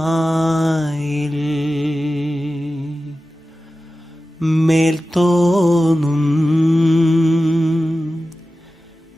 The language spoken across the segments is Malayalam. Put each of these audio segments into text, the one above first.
പീലിയുമായിൽ മേൽത്തോന്നും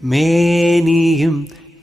മേനിയും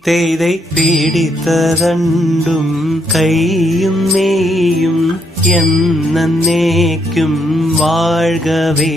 തേതൈ പീഡിത്തതണ്ടും കൈയും നെയ്യും എന്നേക്കും വാഴ്കവേ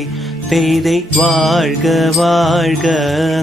പെയ്തെ വാഴ്ക വാഴ്ക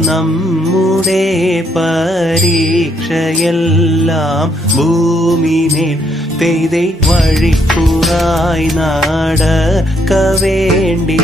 നമ്മുടെ പരീക്ഷയെല്ലാം ഭൂമിമേൽ പെയ്തെ വഴിപ്പുറായി നാടക്ക വേണ്ടി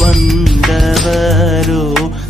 വന്നവരോ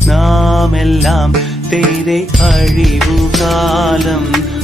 നാമെല്ലാം തെയ്தை അഴിവുകാലം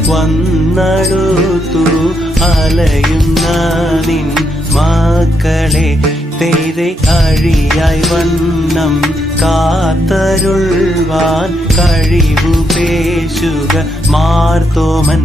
വന്നടുത്തു അലയുന്ന നിൻ മക്കളെ തേരെ അഴിയായി വണ്ണം കാത്തരുൾവാൻ കഴിവു പേശുക മാർത്തോമൻ.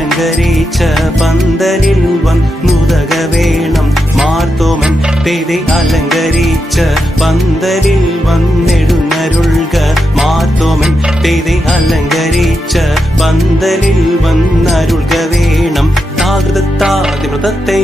അലങ്കരിച്ച പന്തലിൽ വന്നുതക വേണം മാർത്തോമൻ തെയ്தை അലങ്കരിച്ച പന്തലിൽ വന്നെടുന്നരുൾക മാർത്തോമൻ തെയ്தை അലങ്കരിച്ച പന്തലിൽ വന്നരുൾക വേണം താകൃതാതിവൃതത്തെ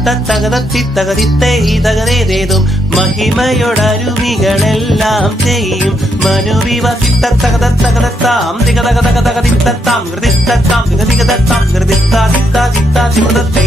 തകതത്തി തകതിത്തേ തകതേതേതും മഹിമയോടരുവികളെല്ലാം ചെയ്യും. മനുവിവസിത്ത തകത തകതത്താം തികതക തക തകതിത്തത്താം ഹൃദിത്തത്താം തികതികതത്താം ഹൃദിത്താതിത്താതിത്താതിമൃതത്തെ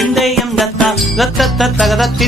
ഇന്ത്യയും തത്ത തത്ത തകതത്തി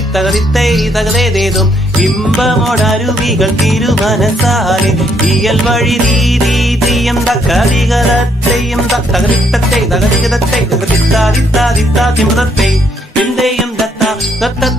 ഇമ്പമോടരുവികൾ തിരുമനസാലെ. ഇയൽ വഴി രീതി തീയം തക്കതികതത്തെയും തകതിത്തത്തെ തകതികതത്തെ തകതിത്താതിത്താതിത്താതിമൃതത്തെ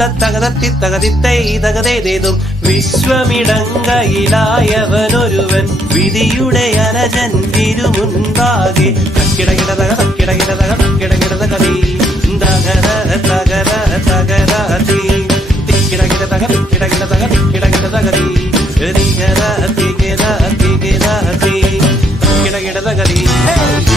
തകതത്തി തകതിത്തൈ തകതേതേതും. വിശ്വമിടങ്കയിലായവനൊരുവൻ വിധിയുടെ അനജൻ തിരുമുൻപാകെ. തക്കിടകിട തക തക്കിടകിട തക തക്കിടകിട തകതി തകര തകര തകരാതി തിക്കിടകിട തക തിക്കിടകിട തക തിക്കിടകിട തകതി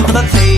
വാതാകൃതിത്താതിത്താതിത്താതിമൃതത്തെ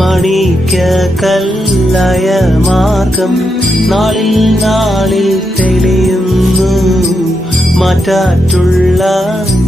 മണിക്ക കല്ലയ മാർഗം നാളിൽ നാളിൽ തെളിയുന്നു. മാറ്റാറ്റുള്ള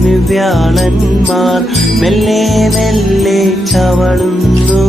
നിവ്യാളന്മാർ മെല്ലെ മെല്ലെ ചവളുന്നു.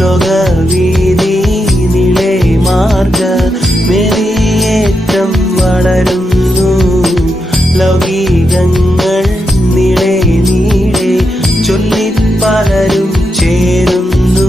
ലോകവീതി മാർഗ മെറിയേറ്റം വളരുന്നു. ലൗകികങ്ങൾ നിളെ നീളെ ചൊല്ലി പലരും ചേരുന്നു.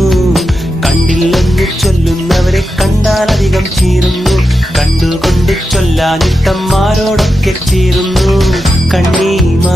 കണ്ടില്ലെന്ന് ചൊല്ലുന്നവരെ കണ്ടാലധികം ചീരുന്നു കണ്ടുകൊണ്ട് ചൊല്ലാനിട്ടന്മാരോടൊക്കെ ചീരുന്നു കണ്ണിമാരിടായിലൊക്കെ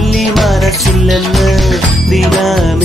ചൊല്ലി മനസ്സില്ലെന്ന് ദിനമേറിയുള്ളവരും